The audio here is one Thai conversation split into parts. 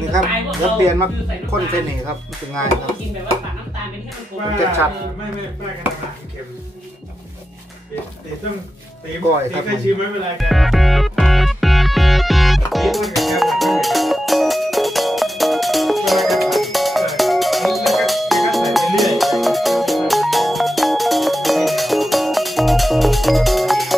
นี่ครับเดี๋ยเปลี่ยนมาข้นเส้นนี่ครับถึงงานครับกินแบบว่าตัดน้ำตาลเป็นให้มันกลมจะชัดไม่ไม่ป้ากันอาหรเค็มตีต้องตีก่อยครับตีใครชิมไม่เป็นไรกัน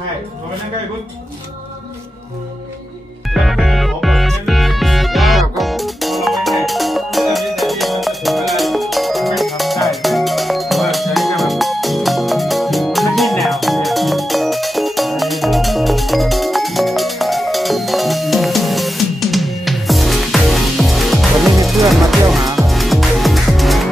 哎我们来盖一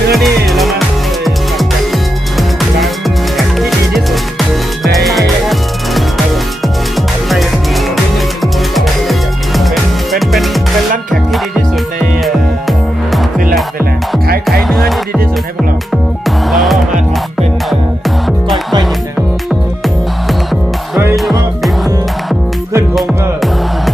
兄弟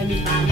Jimmy Fallon.